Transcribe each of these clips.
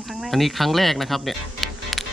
ำครั้งแรกอันนี้ครั้งแรกนะครับเนี่ย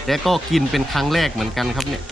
แล้วก็กินเป็นครั้งแรกเหมือนกันครับเนี่ย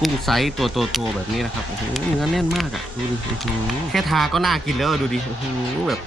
กุ้งไซส์ตัวโตๆแบบนี้นะครับโอ้โหเนื้อแน่นมากอะดูดิอื้อหือแค่ทาก็น่ากินแล้วดูดิโอ้โหแบบ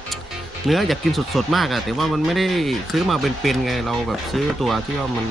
เนื้ออยากกินสดๆมากอะแต่ว่ามันไม่ได้ซื้อมาเป็นๆไงเราแบบซื้อตัวที่ว่ามัน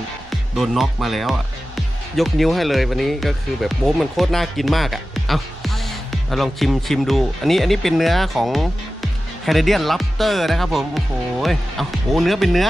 โดนน็อกมาแล้วอะยกนิ้วให้เลยวันนี้ก็คือแบบโบ้มันโคตรน่ากินมากอะเอาเอาเลอาลองชิมชิมดู อันนี้อันนี้เป็นเนื้อของแคนาเดียนลับเตอร์นะครับผมโอ้โหเอาโอ้เนื้อเป็นเนื้อ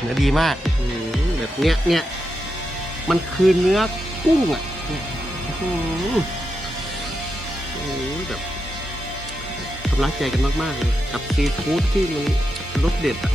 เนื้อดีมากอื้อหือแบบเนี้ยเนี่ยมันคือเนื้อกุ้งอะเนี่ยอื้อหือโอ้โหแบบทำร้ายใจกันมาก ๆ เลย กับซีฟู้ดที่มันรสเด็ดอะ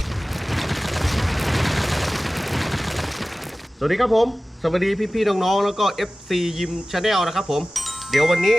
สวัสดีครับผม สวัสดีพี่ ๆ น้อง ๆ แล้วก็ FC ยิมชาแนลนะครับผม เดี๋ยววันนี้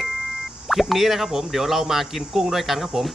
คลิปนี้นะครับผมเดี๋ยวเรามากินกุ้งด้วยกันครับผม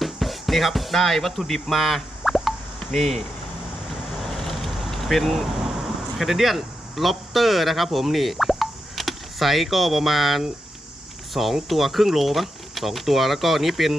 นี่ครับได้วัตถุดิบมา นี่ เป็นแคนาเดียนล็อบเตอร์นะครับผมนี่ ไซส์ก็ประมาณ 2 ตัวครึ่งโลมั้งสองตัวแล้วก็นี้เป็น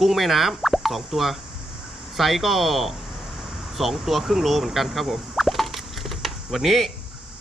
กุ้งแม่น้ำสองตัว ไซส์ก็ 2 ตัวครึ่งโลเหมือนกันครับผม วันนี้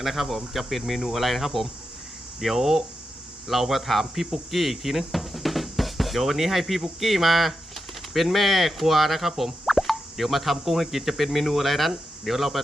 นะครับผมจะเป็นเมนูอะไรนะครับผม เดี๋ยวเรามาถามพี่ปุกกี้อีกทีนึง เดี๋ยววันนี้ให้พี่ปุกกี้มาเป็นแม่ครัวนะครับผม เดี๋ยวมาทำกุ้งให้กินจะเป็นเมนูอะไรนั้น เดี๋ยวเราไป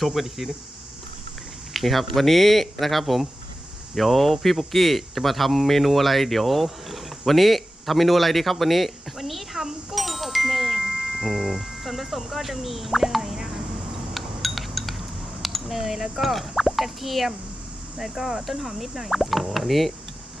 ชมกันอีกทีนึงนี่ครับ วันนี้นะครับผม เดี๋ยวพี่ปุกกี้จะมาทำเมนูอะไร เดี๋ยว วันนี้ทำเมนูอะไรดีครับ วันนี้ วันนี้ทำกุ้งอบเนยโอ้ส่วนผสมก็จะมีเนยนะคะเนยแล้วก็กระเทียม แล้วก็ต้นหอมนิดหน่อยโหอันนี้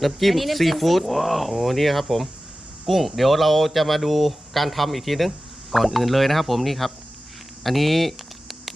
น้ำจิ้มอันนี้น้ำจิ้ซีมฟู้ดซีฟู้ดโอ้นี่ครับผม กุ้ง เดี๋ยวเราจะมาดูการทำอีกทีนึง ก่อนอื่นเลยนะครับ ผมนี่ครับ อันนี้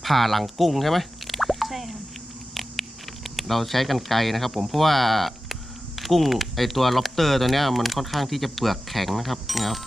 ผ่าหลังกุ้งใช่ไหมใช่ค่ะเราใช้กันไกรนะครับ ผมเพราะว่ากุ้งไอตัวล็อบสเตอร์ตัวเนี้ยมันค่อนข้างที่จะเปลือกแข็งนะครับนะครับ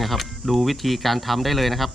นะครับ ดูวิธีการทำได้เลยนะครับ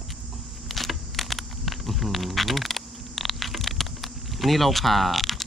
อื้อหือนี่เราผ่า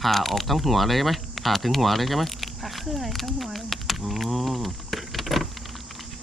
ผ่าออกทั้งหัวเลยใช่ไหมผ่าถึงหัวเลยใช่ไหมผักเครื่องอะไรทั้งหัวเลยอืม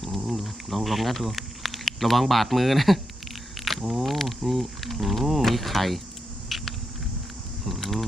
อืมดูลองลองงัดดู ระวังบาดมือนะ โอ้ นี่อืมมีไข่อืม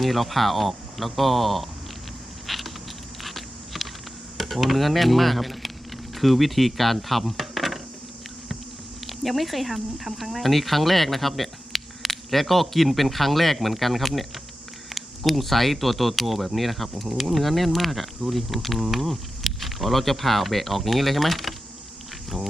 นี่เราผ่าออกแล้วก็ โอ้เนื้อแน่นมากครับ คือวิธีการทำยังไม่เคยทำทำครั้งแรก อันนี้ครั้งแรกนะครับ เนี่ย แล้วก็กินเป็นครั้งแรกเหมือนกันครับ เนี่ย กุ้งไซส์ตัวโตๆแบบนี้นะครับ โอ้โห เนื้อแน่นมากอะ่ะ ดูดิ อื้อหือ อ๋อเราจะผ่าแบะออกอย่างนี้เลยใช่ไหมโอ้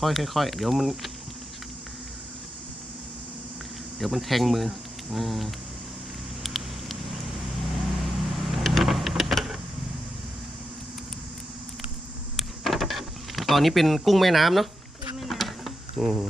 ค่อยๆค่อยๆเดี๋ยวมัน เดี๋ยวมันแทงมืออืมตอนนี้เป็นกุ้งแม่น้ำเนาะกุ้งแม่น้อืม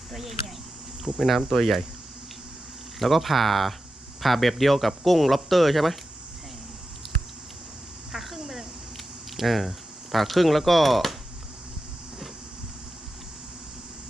ำตัวใหญ่กุ้งแม่น้ำตัวใหญ่ แล้วก็ผ่าผ่าแบบเดียวกับกุ้งล็อบสเตอร์ใช่ไหมๆใช่ผักครึ่งไปเลย อ่าผ่าครึ่งแล้วก็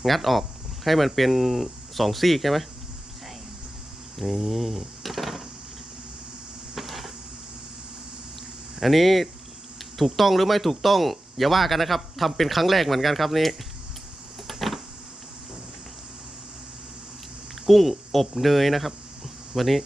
งัดออกให้มันเป็นสองซี่ใช่ไหมใช่นี่อันนี้ถูกต้องหรือไม่ถูกต้อง อย่าว่ากันนะครับทำเป็นครั้งแรกเหมือนกันครับนี่กุ้งอบเนยนะครับ วันนี้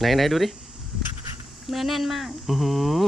ไหนไหนดูดิ เนื้อแน่นมาก อือหือ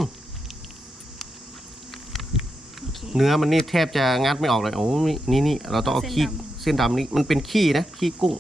โอเค เนื้อมันนี่แทบจะงัดไม่ออกเลย โอ้นี่นี่นี่เราต้องเอาขี้เส้นดำเส้นดำนี่มันเป็นขี้นะขี้กุ้ง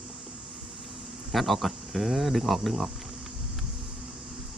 งัดออกก่อน เออ ดึงออกดึงออก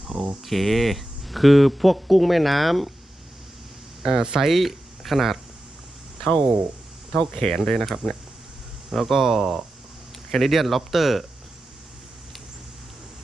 โอเค คือพวกกุ้งแม่น้ำอ่าไซส์ขนาดเท่าเท่าแขนเลยนะครับ เนี่ย แล้วก็แคนาเดียนล็อบเตอร์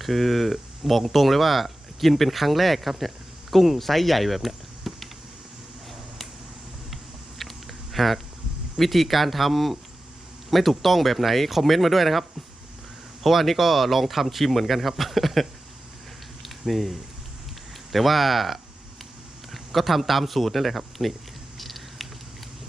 คือบอกตรงเลยว่า กินเป็นครั้งแรกครับเนี่ย กุ้งไซส์ใหญ่แบบเนี้ยหากวิธีการทำไม่ถูกต้องแบบไหน คอมเมนต์มาด้วยนะครับ เพราะว่านี่ก็ลองทำชิมเหมือนกันครับ นี่ แต่ว่าก็ทำตามสูตรนั่นแหละครับ นี่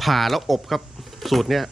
ผ่าแล้วอบครับ สูตรเนี้ย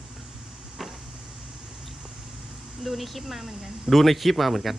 ดูในคลิปมาเหมือนกัน ดูในคลิปมาเหมือนกันน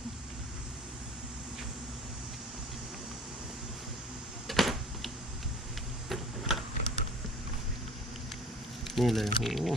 นี่เลยโอ้โห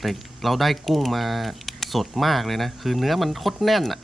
แต่เราได้กุ้งมาสดมากเลยนะ คือเนื้อมันโคตรแน่นอะ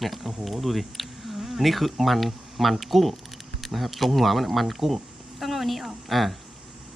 เนี่ยโอ้โหดูดิอืมนี่คือมันมันกุ้งนะครับ ตรงหัวมันอะมันกุ้ง ต้องเอาอันนี้ออก อ่า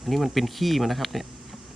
อันนี้มันเป็นขี้มันนะครับ เนี่ย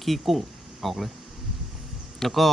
ขี้กุ้งออกเลย แล้วก็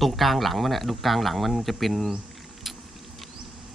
ตรงกลางหลังมันอะดูกลางหลังมันจะเป็น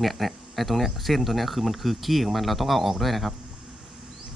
เนี่ยเนี่ยไอ้ตรงเนี้ยเส้นตัวเนี้ยคือมันคือขี้ของมันเราต้องเอาออกด้วยนะครับ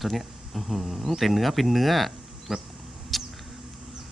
ตัวเนี้ย อือหือแต่เนื้อเป็นเนื้อ แบบ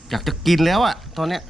อยากจะกินแล้วอะตอนเนี้ย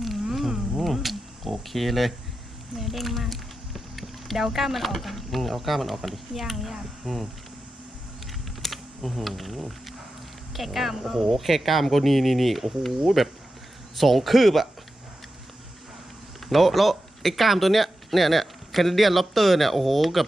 อือืมมโอเคเลยเนื้อเด้งมาก เดาวก้ามมันออกกันอืมเอาก้ามมันออกกันดิย่างย่างอืมอือหือ แค่ก้ามก็โอ้โห แค่กล้ามก็นี่นี่นี่โอ้โห แบบสองคืบอะแล้วแล้วไอ้กล้ามตัวเนี้ย เนี่ยเนี่ยแคนาเดียนล็อบเตอร์เนี่ย โอ้โหเกับ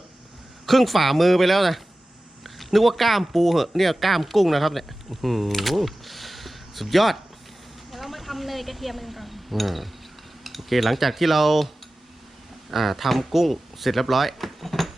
ครึ่งฝ่ามือไปแล้วนะ นึกว่ากล้ามปูเหอะเนี่ยกล้ามกุ้งนะครับเนี่ยอื้อหือสุดยอด เดี๋ยวเรามาทำเนยกระเทียมกันก่อนอ่าโอเคหลังจากที่เราอ่าทำกุ้งเสร็จเรียบร้อย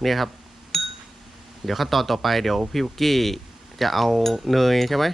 เนี่ยครับ เดี๋ยวขั้นตอนต่อไปเดี๋ยวพี่วุกกี้จะเอาเนยใช่ไหม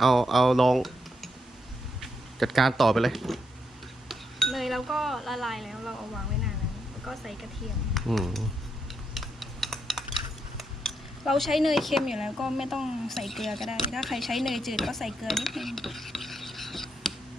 เอาเอาลองจัดการต่อไปเลย เนยเราก็ละลายแล้วเราเอาวางไว้นานแล้วแล้วก็ใส่กระเทียม อืม เราใช้เนยเค็มอยู่แล้วก็ไม่ต้องใส่เกลือก็ได้ ถ้าใครใช้เนยจืดก็ใส่เกลือนิดนึง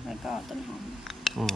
แล้วก็ต้นหอมอืม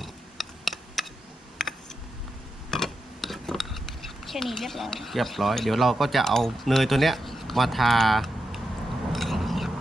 แค่นี้เรียบร้อย เรียบร้อย เดี๋ยวเราก็จะเอาเนยตัวเนี้ยมาทา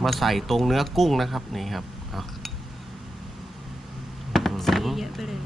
มาใส่ตรงเนื้อกุ้งนะครับนี่ครับเอาอืมใส่เยอะๆไปเลย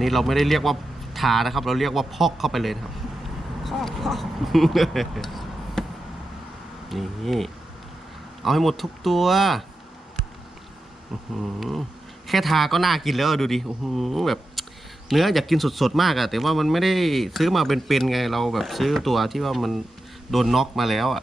นี่เราไม่ได้เรียกว่าทานะครับ เราเรียกว่าพอกเข้าไปเลยนะครับพอกพอก นี่ เอาให้หมดทุกตัวแค่ทาก็น่ากินแล้วดูดิแบบเนื้ออยากกินสดๆมากอะแต่ว่ามันไม่ได้ซื้อมาเป็นๆไงเราแบบซื้อตัวที่ว่ามันโดนน็อกมาแล้วอะ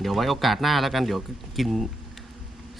เดี๋ยวไว้โอกาสหน้าแล้วกัน เดี๋ยวกิน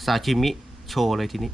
ซาชิมิโชว์เลยทีนี้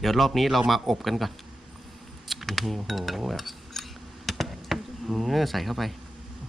เดี๋ยวรอบนี้เรามาอบกันก่อนโอ้โหแบบ ใส่เข้าไป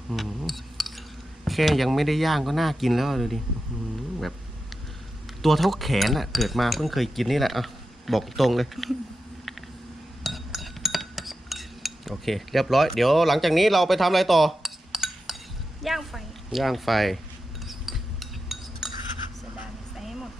อื้อหือแค่ยังไม่ได้ย่างก็น่ากินแล้วดูดิอื้อหือแบบตัวเท่าแขนอะเกิดมาเพิ่งเคยกินนี่แหละอะบอกตรงเลย โอเค เรียบร้อย เดี๋ยวหลังจากนี้เราไปทำอะไรต่อ ย่างไฟ ย่างไฟเสยดายใส่ให้หมด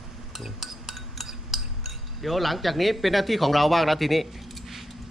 เดี๋ยวหลังจากนี้เป็นหน้าที่ของเราบ้างนะทีนี้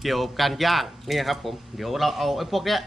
เกี่ยวกับการย่างนี่ครับผม เดี๋ยวเราเอาไอ้พวกเนี้ย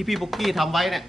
ที่พี่บุกกี้ทำไว้เนี่ย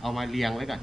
เอามาเรียงไว้ก่อน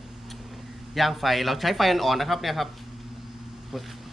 ย่างไฟเราใช้ไฟอ่อนๆนะครับเนี่ยครับ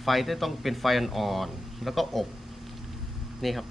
ไฟจะต้องเป็นไฟอ่อนๆแล้วก็อบ นี่ครับ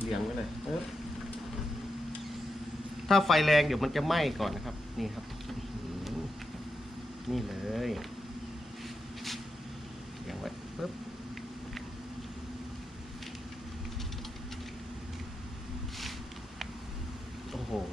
เรียงไว้เลยถ้าไฟแรงเดี๋ยวมันจะไหม้ก่อนนะครับ นี่ครับ นี่เลยเรียงไว้ปึ๊บ โอ้โห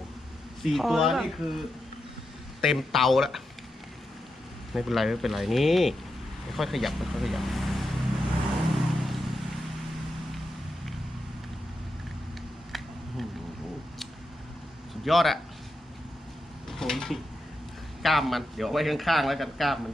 สี่พอตัวแล้ว นี่คือ เต็มเตาแล้วไม่เป็นไรไม่เป็นไรนี่ค่อยๆขยับค่อยๆขยับอื้อหือสุดยอดอะโอ้ยกล้ามมัน เดี๋ยวเอาไว้ข้างๆแล้วกันกล้ามมัน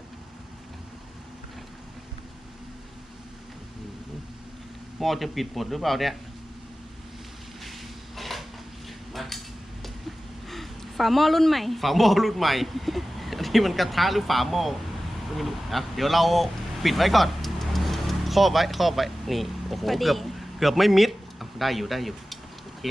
อื้อหือหม้อจะปิดหมดหรือเปล่าเนี่ย ฝาหม้อรุ่นใหม่ ฝาหม้อรุ่นใหม่ อันนี้มันกระทะหรือฝาหม้อก็ไม่รู้อะเดี๋ยวเราปิดไว้ก่อน ครอบไว้ครอบไว้ นี่โอ้โหพอดี เกือบเกือบไม่มิดอะได้อยู่ได้อยู่โอเค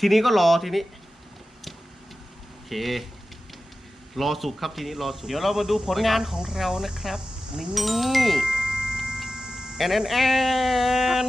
ทีนี้ก็รอทีนี้โอเค รอสุกครับทีนี้รอสุกเดี๋ยวเรามาดูผลงานของเรานะครับ นี่แอนแอนแอน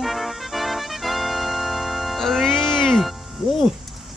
เอ้ยโอ้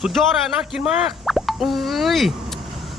สุดยอดอะน่ากินมากเอ้ย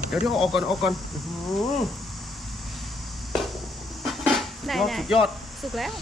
เดี๋ยวเดี๋ยวเอาออกก่อนเอาออกก่อนอื้อหือได้ยอดได้สุดยอด สุกแล้ว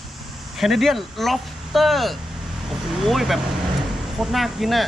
แคนาเดียนล็อบสเตอร์ โอ้โหแบบโคตรน่ากินอะ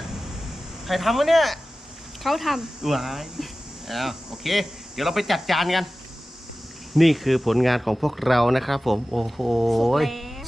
ใครทำวะเนี่ยเขาทว้ายอ้าวโอเค เดี๋ยวเราไปจัดจานกัน นี่คือผลงานของพวกเรานะครับผม โอ้โห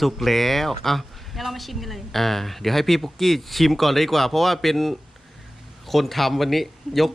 สุกแล้ว สุกแล้วอะ เดี๋ยวเรามาชิมกันเลย อ่า เดี๋ยวให้พี่ปุกกี้ชิมก่อนเลยดีกว่า เพราะว่าเป็นคนทำวันนี้ยก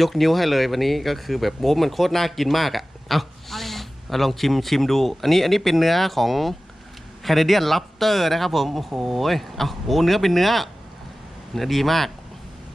ยกนิ้วให้เลยวันนี้ก็คือแบบโอ้มันโคตรน่ากินมากอะ่ะ เอาเอาเลยนะเอาลองชิมชิมดู อันนี้อันนี้เป็นเนื้อของแคนาเดียนลับเตอร์นะครับผม โอ้โหยเอาโอ้เนื้อเป็นเนื้อ เนื้อดีมาก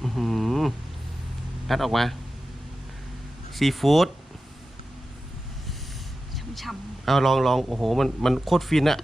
อือหือคัดออกมาซีฟู้ดช่ำเอาลองลองโอ้โหมันมันโคตรฟินอะ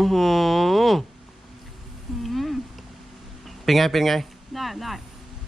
อือหือๆอืมเป็นไงเป็นไงได้ได้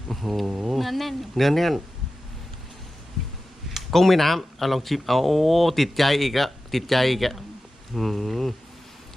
อื้อหือ เนื้อแน่นเนื้อแน่นกุ้งแม่น้ำเอาลองชิมเอาโอ้ติดใจอีกอะติดใจอีกอะอืม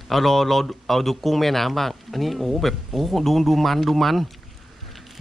เอารอรอเอาดูกุ้งแม่น้ำบ้าง อันนี้โอ้แบบโอ้ดูดูมันดูมัน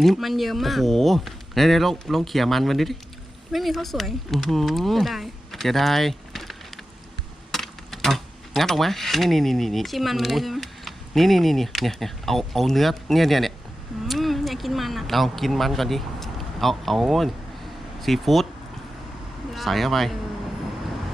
นี่มันเยอะโอ้มาก โหไหนไหนลองลองเขี่ยมันมันดิดิไม่มีข้าวสวยอือหือจะได้ จะได้เอา งัดออกมานี่นี่นี่นี่นี่ชิมมันมาเลยใช่ไหมนี่นี่นี่นี่เนี่ยเนี่ยเอาเอาเนื้อเนี่ยเนี่ยเนี่ยอืมอยากกินมันอะเอากินมันก่อนดิเอาเอาซีฟู้ดใส่เข้าไปเออ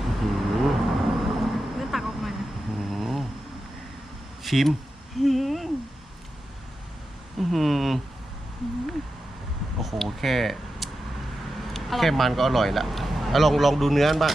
อื้อหือแล้วตักออกมาอื้อหือชิมหืมอื้อหือโอ้โหแค่อร่อยแค่มันก็อร่อยละเอาลองลองดูเนื้อบ้าง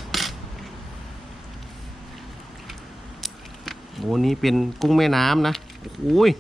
โอ้นี้เป็นกุ้งแม่น้ำนะโอ้ย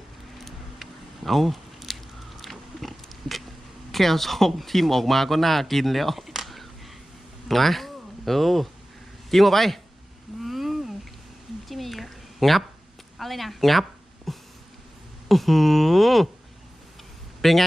เอาแค่เอาส้มทิมออกมาก็น่ากินแล้วนะเออจิ้มออกไปอืมจิ้มเยอะงับเอาเลยนะงับอื้อหือเป็นไง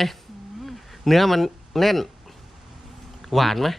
เนื้อมันแน่น หวานไหม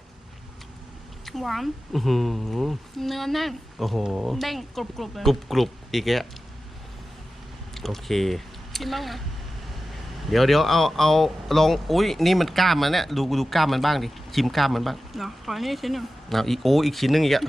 หวานอื้อหือเนื้อแน่นโอ้โห เด้งกรุบๆเลยกรุบกรุบอีกแล้วโอเค กินบ้างนะเดี๋ยวเดี๋ยวเอาเอาลองอุ้ยนี่มันกล้ามมันเนี่ยดูดูกล้ามมันบ้างดิชิมกล้ามมันบ้างเนาะขอนี่ชิ้นหนึ่งเอาอีกโอ้อีกชิ้นหนึงอีกอะ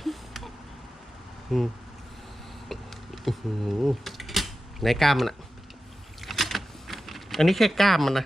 อืมอื้อหือไหนกล้ามมันอะอันนี้แค่กล้ามมันนะ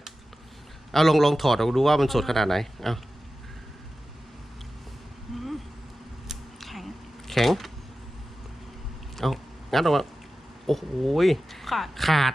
เอาลองลองถอดออกดูว่ามันสดขนาดไหนเอา แข็ง แข็ง เอางัดออกมาโอ้โหยขาดขาด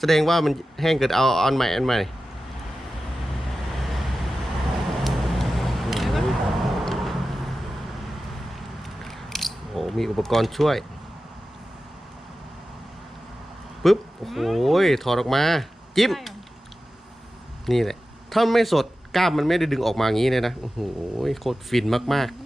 แสดงว่ามันแห้งเกิดเอาเอาอันใหม่อันใหม่โอ้มีอุปกรณ์ช่วยปึ๊บโอ้โหยถอดออกมา จิ้มใช่เหรอนี่แหละ ถ้าไม่สดกล้ามมันไม่ได้ดึงออกมาอย่างนี้เลยนะ โอ้โหโคตรฟินมาก ๆ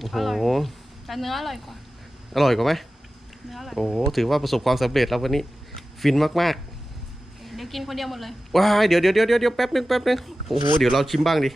โอ้โห แต่เนื้ออร่อยกว่า อร่อยกว่าไหมเนื้ออร่อยโอ้โหถือว่าประสบความสำเร็จแล้ววันนี้ ฟินมากเดี๋ยวกินคนเดียวหมดเลย ๆ ว้าย เดี๋ยวเดี๋ยวเดี๋ยวเดี๋ยวแป๊บนึงแป๊บนึงโอ้โห เดี๋ยวเราชิมบ้างดิ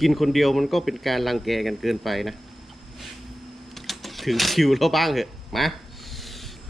กินคนเดียวมันก็เป็นการรังแกกันเกินไปนะ ถึงคิวเราบ้างเถอะ มา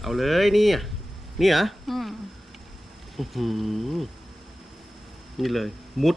เอาเลยนี่อะนี่เหรอ อืมอื้อหือนี่เลย มุด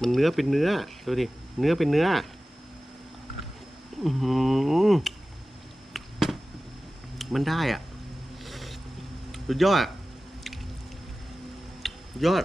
มันเนื้อเป็นเนื้อดูดิเนื้อเป็นเนื้ออือหือ มันได้อะ สุดยอดอะสุดยอด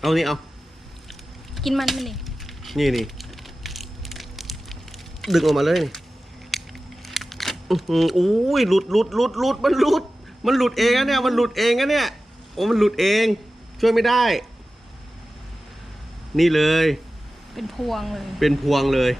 เอานี่เอา กินมันมันดินี่นี่ดึงออกมาเลยนี่อื้อหืออุ้ยหลุดหลุดหลุดหลุดมันหลุด มันหลุดเองอะเนี่ย มันหลุดเองอะเนี่ย โอ้ มันหลุดเอง ช่วยไม่ได้ นี่เลย เป็นพวงเลย เป็นพวงเลย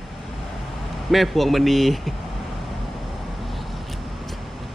แม่พวงมณี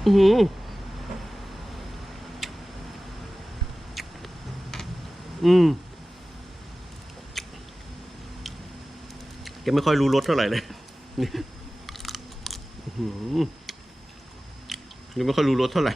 อือหืออืมแกไม่ค่อยรู้รสเท่าไหร่เลยนี่อือยังไม่ค่อยรู้รสเท่าไหร่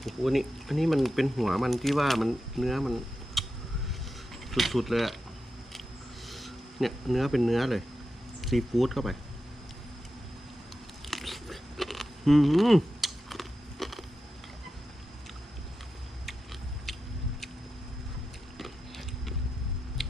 โอ้โหนนี้อันนี้มันเป็นหัวมันที่ว่ามันเนื้อมันสุดๆเลยอะ เนี่ยเนื้อเป็นเนื้อเลย ซีฟู้ดเข้าไปหืม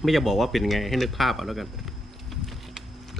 ไม่จะบอกว่าเป็นไงให้นึกภาพเอาแล้วกัน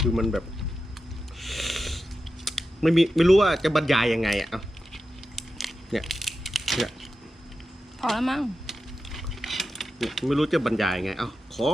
คือมันแบบ ไม่มีไม่รู้ว่าจะบรรยายยังไงอะเอาเนี่ยเนี่ยพอแล้วมั้งเนี่ยไม่รู้จะบรรยายไง เอาขอ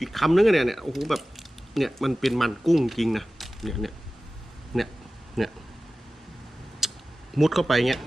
อีกคำนึงอะเนี่ยเนี่ยโอ้โหแบบเนี่ยมันเป็นมันกุ้งจริงนะเนี่ยเนี่ยเนี่ยเนี่ยมุดเข้าไปเงี้ย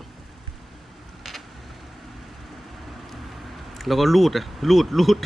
แล้วก็รูดอะรูดรูด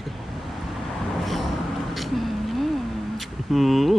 อืม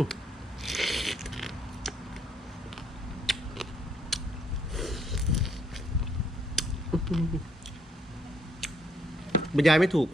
บรรยายไม่ถูก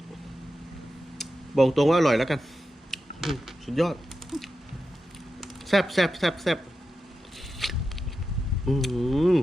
บอกตรงว่าอร่อยแล้วกัน สุดยอด แซบแซบแซบแซบอืม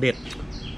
เด็ด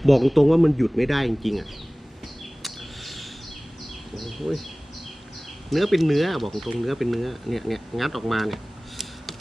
บอกตรงว่ามันหยุดไม่ได้จริงๆอะโอ้ยเนื้อเป็นเนื้อ บอกตรงเนื้อเป็นเนื้อ เนี่ยเนี่ยงัดออกมาเนี่ย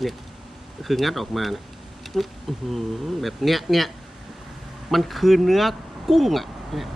เนี่ย คืองัดออกมาเนี่ยแบบเนี้ยเนี่ย มันคือเนื้อกุ้งอะ เนี่ย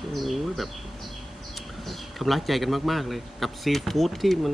โอ้ยแบบทำร้ายใจกันมาก ๆ เลย กับซีฟู้ดที่มัน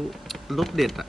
รสเด็ดอะ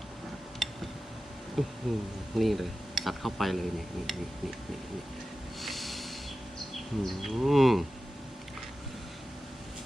นี่เลยสัดเข้าไปเลยนี่นี่นี่นี่นี่นี่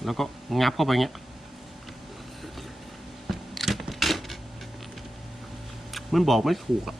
แล้วก็งับเข้าไปเงี้ย มันบอกไม่ถูกอะ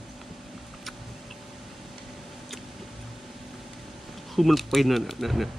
คือมันฟินอะเนี่ยเนี่ยเนี่ย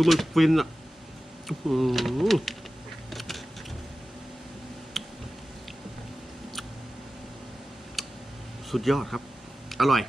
คือมันฟินอะสุดยอดครับ อร่อย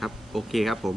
ครับ โอเคครับผม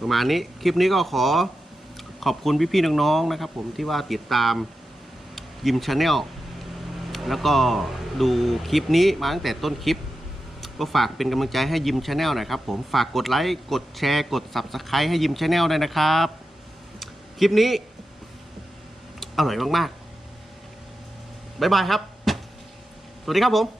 ประมาณนี้ คลิปนี้ก็ขอขอบคุณพี่ๆน้องๆนะครับ ผมที่ว่าติดตามยิมชาแนลแล้วก็ดูคลิปนี้มาตั้งแต่ต้นคลิป ก็ฝากเป็นกำลังใจให้ยิมชาแนลหน่อยครับผมฝากกดไลค์ กดแชร์ กด Subscribe ให้ยิมชาแนลด้วยนะครับ คลิปนี้ อร่อยมากๆ บ๊ายบายครับ สวัสดีครับผม